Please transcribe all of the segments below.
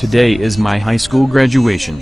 Today is my high school graduation.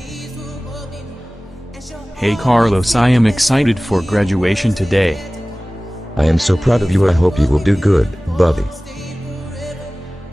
Hey Carlos I am excited for graduation today. I am so proud of you I hope you will do good, buddy.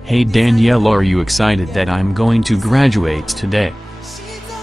Hey Danielle are you excited that I'm going to graduate today?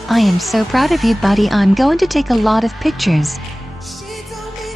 I am so proud of you buddy I'm going to take a lot of pictures.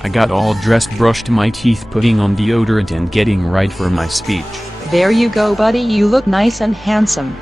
I got all dressed brushed my teeth putting on deodorant and getting right for my speech. There you go buddy you look nice and handsome.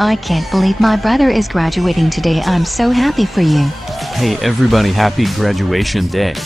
I can't believe my brother is graduating today I'm so happy for you. Hey everybody happy graduation day.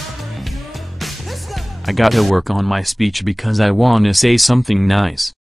I gotta work on my speech because I wanna say something nice.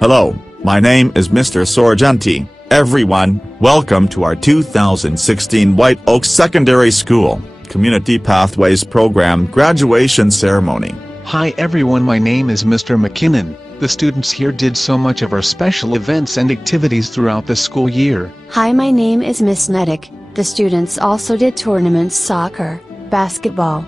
Hello, my name is Mr. Sorgente. Everyone, welcome to our 2016 White Oak Secondary School Community Pathways Program graduation ceremony. Hi everyone my name is Mr. McKinnon. The students here did so much of our special events and activities throughout the school year. Hi my name is Miss Nedick. The students also did tournaments soccer, basketball,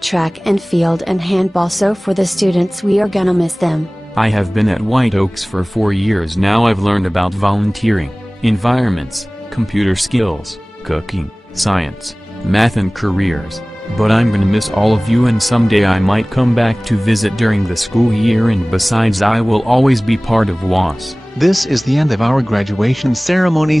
track and field and handball so for the students we are gonna miss them. I have been at White Oaks for four years now I've learned about volunteering, environments, computer skills, cooking, science, math and careers. But I'm gonna miss all of you and someday I might come back to visit during the school year and besides I will always be part of WAS. This is the end of our graduation ceremony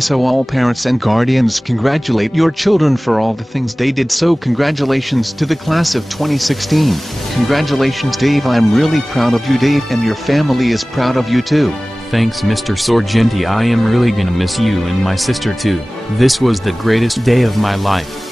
so all parents and guardians congratulate your children for all the things they did so congratulations to the class of 2016. Congratulations Dave I'm really proud of you Dave and your family is proud of you too. Thanks Mr. Sorgente I am really gonna miss you and my sister too. This was the greatest day of my life.